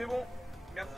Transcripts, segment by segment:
C'est bon, merci.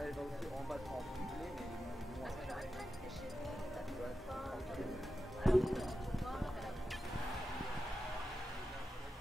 Les en bas de ça pas.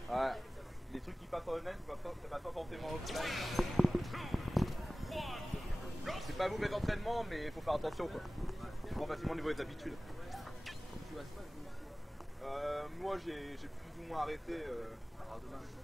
Ouais. Les trucs qui passent en online, c'est pas, forcément offline. C'est pas mauvais entraînement, mais faut faire attention quoi. Tu facilement au niveau des habitudes. Euh, moi j'ai plus ou moins arrêté. euh,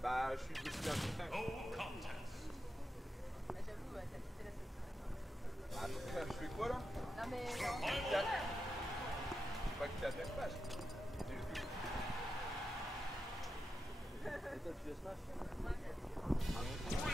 bah je suis depuis un certain. Ah, j'avoue, t'as quitté la semaine. Ah, non, je fais quoi là? Non, mais. J'ai pas quitté la Smash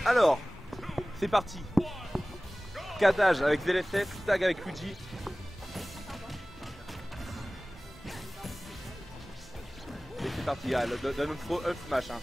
Alors, c'est parti. Cadage avec ZLSS, tag avec Luigi. Parti, ah. Hein.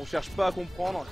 On cherche pas à comprendre.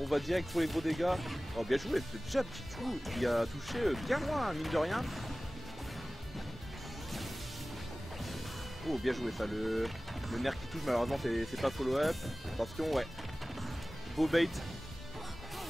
On va direct pour les gros dégâts. Oh bien joué, ce jab qui tout, il a touché euh, bien loin, mine de rien. Oh bien joué ça, le, nerf qui touche malheureusement c'est c'est pas follow up. Attention ouais. Beau bait.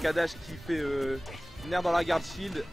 Kadash qui fait euh, nerf dans la garde shield.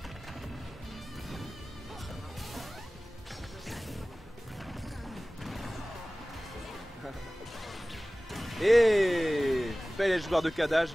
Et bel guard de Kadage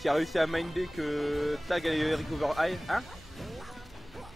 qui a réussi à minder que Tag allait recover high, hein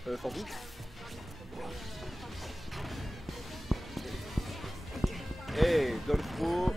euh, Sans doute. Et Dolfo.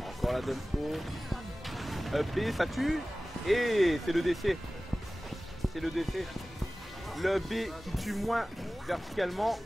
Encore la Dolfo. Up B, ça tue. Et c'est le DC. C'est le DC. Le B qui tue moins verticalement,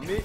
mais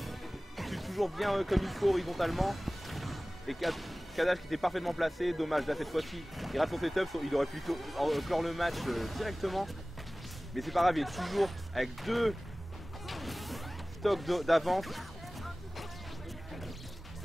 toujours bien euh, comme il faut horizontalement. Et Kad- Kadash qui était parfaitement placé, dommage là cette fois-ci. Il rate son setup, il aurait pu euh, clore le match euh, directement. Mais c'est pas grave, il est toujours avec deux stocks d'avance.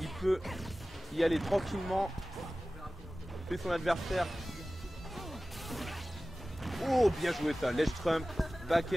Il peut y aller tranquillement. Fait son adversaire. Oh bien joué ça, Ledge Trump, back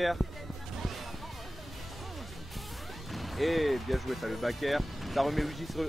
Et bien joué ça le back air. Ça remet Luigi sur,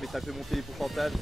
mais ça fait monter les pourcentages.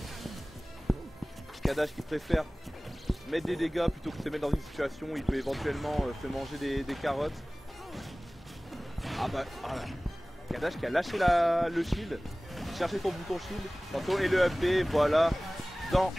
Kadash qui préfère mettre des dégâts plutôt que de se mettre dans une situation où il peut éventuellement euh, se manger des, carottes. Ah bah, ah qui a lâché le shield, cherché son bouton shield, tantôt et le AP, voilà, dans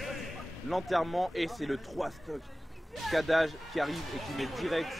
l'enterrement et c'est le 3 stock. Kadash qui arrive et qui met direct,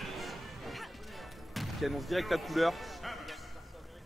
qui annonce direct la couleur.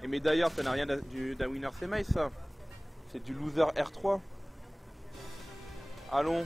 Et mais d'ailleurs ça n'a rien d'un du- d'un winner semi ça, c'est du loser R3. Allons.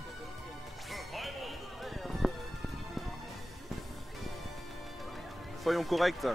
Soyons corrects.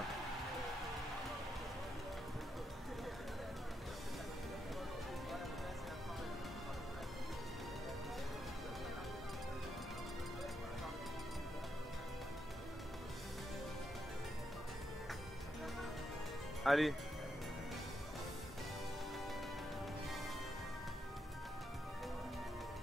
Allez.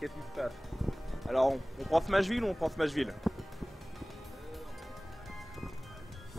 Qu'est-ce qui se passe? Alors, on, on prend Smashville ou on prend Smashville?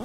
Oh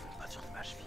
Ils vont pas sur Smashville.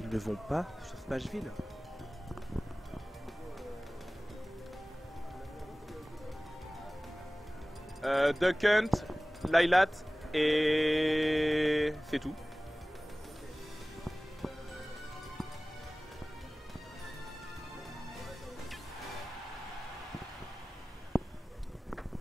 Ils ne vont pas sur Smashville? Euh, Duck Hunt, Lylat et c'est tout.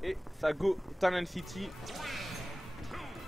Et ça go Talent City.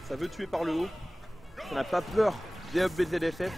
Ça veut tuer par le haut. Ça n'a pas peur des BZFF.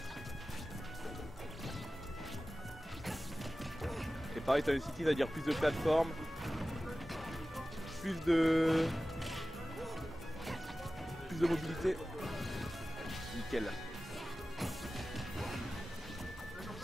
Et pareil, Talent City, ça veut dire plus de plateformes. Plus de. De mobilité. Nickel.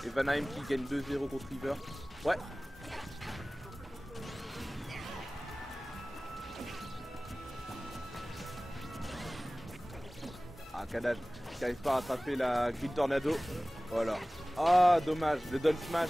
Et Vanheim qui gagne 2-0 contre River. Ouais. Ah, Kadaj qui n'arrive pas à rattraper la Green Tornado. Voilà. Ah, dommage. Le Don Smash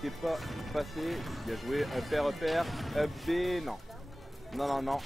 qui est pas passé. Bien joué. Up air, up air. Up B. Non. Non, non, non.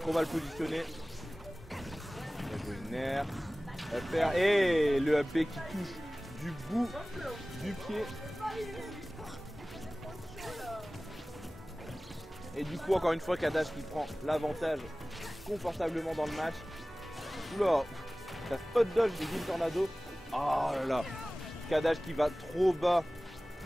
Trop mal positionné. Nerf. Upper. Et le B qui touche du bout du pied. Et du coup, encore une fois, Kadash qui prend l'avantage confortablement dans le match. Oula, ça spot dodge des Gim Tornado. Oh là là. Kadash qui va trop bas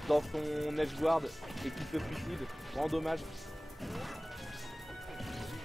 dans son edge guard et qui se suicide. Grand dommage.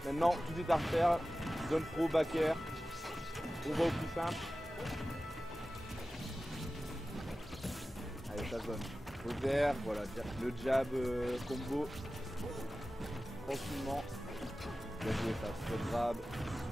Maintenant, tout est à refaire. Zone pro, back air. On va au plus simple. Allez, ça zone. Au vert, voilà, le jab euh, combo. Tranquillement. Bien joué, ça, spot grab.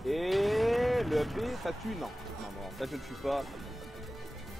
Et le B, ça tue Non, non, non, ça je ne tue pas.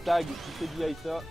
Tag qui fait du Aïssa.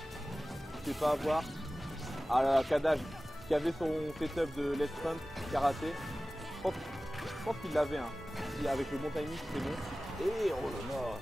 Il ne pas avoir. Ah là Kadaj qui avait son setup de left front karaté. Je pense, qu'il l'avait, hein. Avec le bon timing, c'est bon. Et oh là là,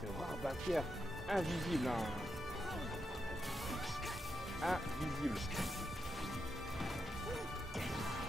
c'est rare backer. Invisible, hein. Invisible.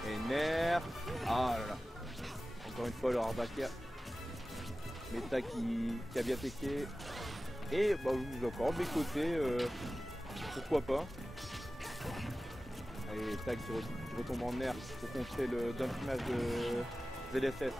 Et nerf. Ah là là. Encore une fois, le hardbacker. Meta qui, qui a bien teché. Et bah, vous encore mes côtés. Euh, pourquoi pas. Allez, tag qui, retombe en nerf pour contrer le dump smash de ZSS.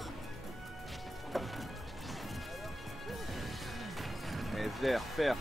Et Zer, faire.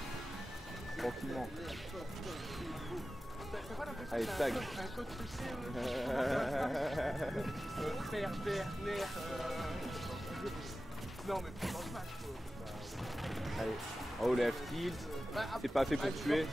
Tranquillement. Allez, tag. Faire, faire. Non, mais. Allez. Oh, left tilt. C'est pas fait pour tuer.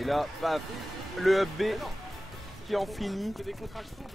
Et là, paf. Le up B qui en finit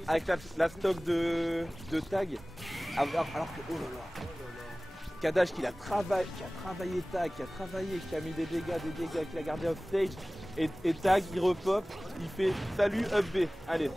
avec la, stock de, tag. Alors, alors que, oh là là. Kadash qui a, travaillé, qui a travaillé tag, qui a travaillé, qui a mis des dégâts, des dégâts, qui a gardé off stage. Et, tag, il repop, il fait salut up B. Allez.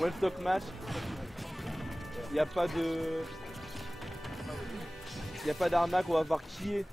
One stock match. Il n'y a pas de. A pas d'arnaque, on va voir qui est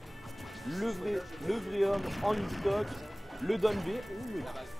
le vrai, le vrai homme en in-stock. Le Don B,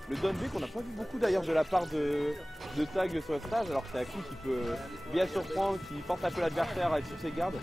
le Don B qu'on n'a pas vu beaucoup d'ailleurs de la part de, de Tag sur le stage, alors que c'est un coup qui peut bien surprendre, qui porte un peu l'adversaire à être sur ses gardes.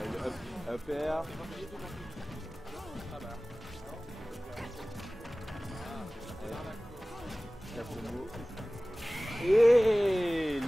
Allez, up, air. Et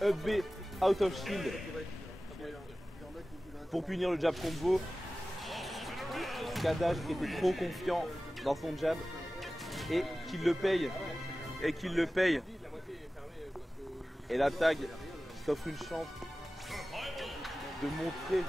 le B out of shield pour punir le jab combo. Kadash qui était trop confiant dans son jab et qu'il le paye et qu'il le paye. Et la tag s'offre une chance de montrer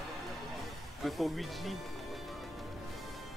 que son Luigi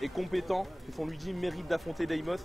est compétent, que son Luigi mérite d'affronter Deimos.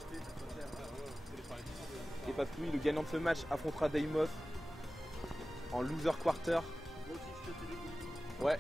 Et parce que oui, le gagnant de ce match affrontera Deimos en loser quarter. Ouais.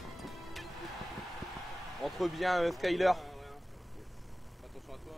Entre bien euh, Skyler. Attention à toi.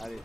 Allez.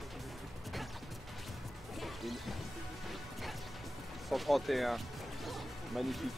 131. Magnifique.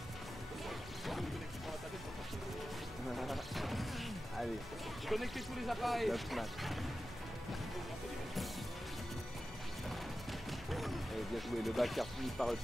Allez. Connectez tous les appareils. Bien joué. Le back fini par le.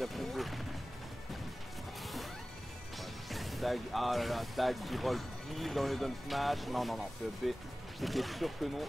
Tag, ah là là, tag qui roll pile dans le down smash. Non, non, non, ce B, c'était sûr que non.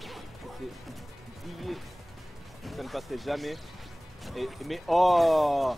C'était plié. Ça ne passerait jamais. Et, mais oh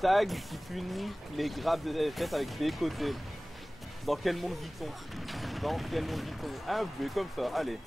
Tag qui punit les grappes de DFS avec des côtés. Dans quel monde vit-on? Dans quel monde vit-on? Un V comme ça, allez.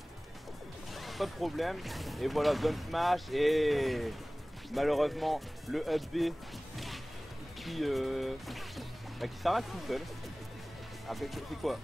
Pas de problème. Et voilà, zone smash et malheureusement le up B qui, euh, bah, s'arrête tout seul. Avec c'est quoi?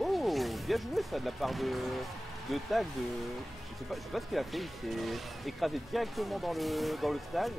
Oh bien joué ça de la part de, de Tag. Je sais pas, je sais pas ce qu'il a fait, il s'est écrasé directement dans le dans le stage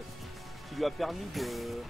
qui lui a permis de.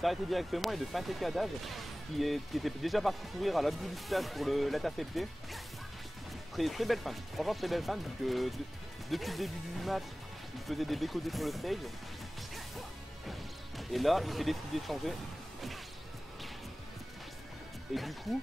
s'arrêter directement et de feinter Kadaj qui, était déjà parti courir à la bout du stage pour l'intercepter. Très, très belle fin, franchement très belle fin, depuis le début du match, il faisait des décodés sur le stage. Et là, il s'est décidé de changer. Et du coup,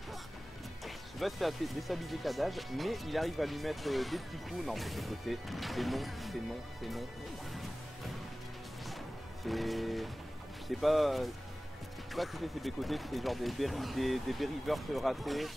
je sais pas si ça a fait déstabiliser Kadaj, mais il arrive à lui mettre euh, des petits coups. Non, c'est côté. C'est non, c'est non, c'est non. C'est. C'est pas. Je sais pas que c'est ces c'est genre des berry, des, des ratés.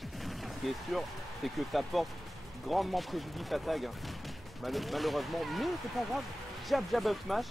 Ce qui est sûr, c'est que ça porte grandement préjudice à Tag. Mal- malheureusement, mais c'est pas grave. Jab, jab, up smash.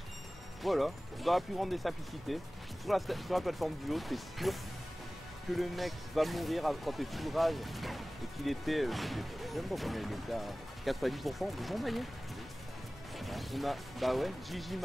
Voilà, dans la plus grande des simplicités. Sur la, sur la plateforme duo, c'est sûr que le mec va mourir quand t'es full rage et qu'il était, euh, même pas combien il était à 90% de gens maillés. On a, bah ouais, Gigi.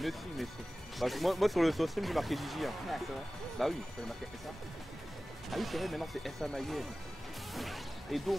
Merci, merci. Bah, moi, moi sur le sur stream j'ai marqué Gigi. hein. Ah, vrai. Bah oui. Fallait marquer ça. Ah oui, c'est vrai, maintenant c'est SA maillé. Et donc,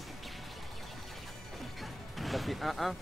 ça fait 1-1.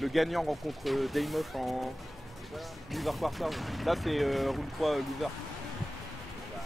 Le gagnant rencontre euh, Daimoff en loser quarter. Là, c'est euh, round 3 euh,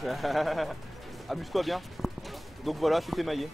loser. Amuse-toi bien. Donc voilà, c'était maillé.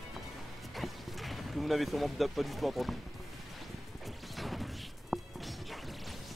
Que vous n'avez sûrement pas du tout entendu.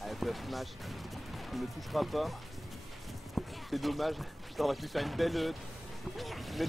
Allez, Puff Smash. Il ne touchera pas. C'est dommage. Ça aurait pu faire une belle, euh,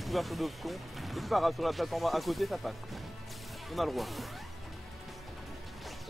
couverture d'options. Et c'est pas grave, sur la plateforme à côté, ça passe. On a le droit.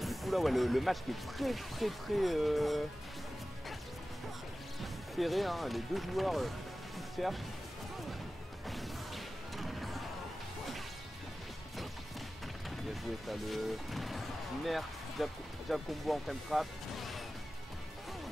Du coup, là, ouais, le, match qui est très, très, très euh, serré. hein. Les deux joueurs euh, qui cherchent. Bien joué, ça, le nerf jab, jab combo en frame trap.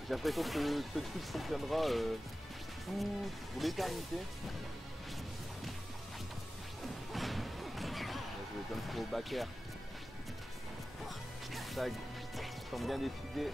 J'ai l'impression que ce truc fonctionnera euh, tout pour l'éternité. Bien joué, jump throw, back air. Tag semble bien décidé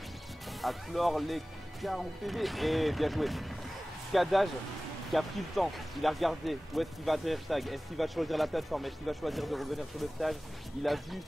à clore les 40 PV. Et bien joué. Kadaj qui a pris le temps, il a regardé où est-ce qu'il va atterrir Tag, est-ce qu'il va choisir la plateforme, est-ce qu'il va choisir de revenir sur le stage. Il a vu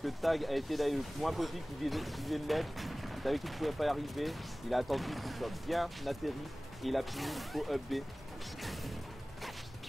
que Tag a été d'aller le moins possible, qu'il visait, le left, il savait qu'il ne pouvait pas y arriver, il a attendu qu'il soit bien atterri et il a fini au up B.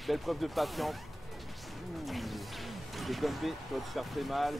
Belle preuve de patience. C'est comme B, ça va te faire très mal.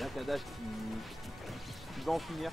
Et là Kadaj qui, qui va en finir.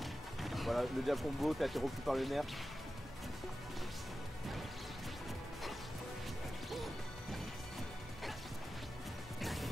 Voilà, le jab combo, t'as été repris par le nerf.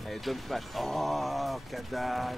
Allez, jump smash. Oh, Kadaj.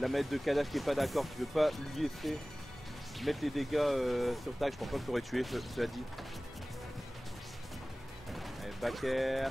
La maître de Kadaj qui est pas d'accord, qui veut pas lui laisser mettre les dégâts euh, sur tag. Je pense pas que t'aurais tué, ce- cela dit. Allez, back air.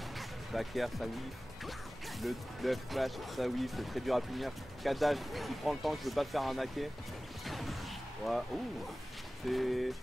Back air, ça whiff. Le, smash, ça whiff, c'est très dur à punir. Kadaj qui prend le temps, qui veut pas se faire arnaquer. Voilà. Ouh, c'est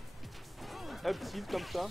up tilt comme ça.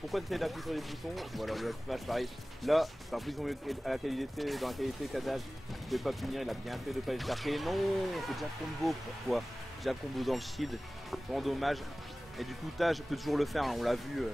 Pourquoi tu essaies d'appuyer sur les boutons? Voilà, le up smash pareil. Là, par plus on à la qualité, dans la qualité Kadaj, il pouvait pas punir, il a bien fait de pas le chercher. Non, c'est jab combo, pourquoi? Jab combo dans le shield, vraiment dommage. Et du coup, Taj peut toujours le faire, hein, on l'a vu, euh,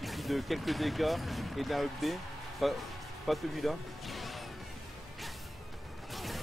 il suffit de quelques dégâts et d'un up pas, pas celui-là.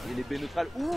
Et les B neutrales, ouh,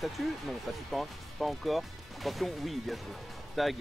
ça tue Non, ça tue pas, pas encore. Attention, oui, bien sûr. Tag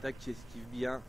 Tac qui esquive bien,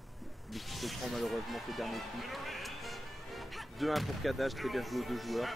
mais qui se prend malheureusement ce dernier coup. 2-1 pour Kadaj, très bien joué aux deux joueurs.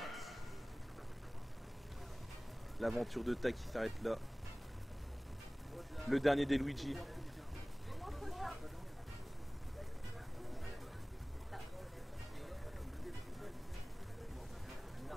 L'aventure de Tac qui s'arrête là. Le dernier des Luigi.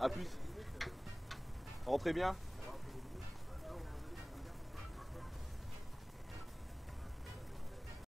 A plus. Rentrez bien.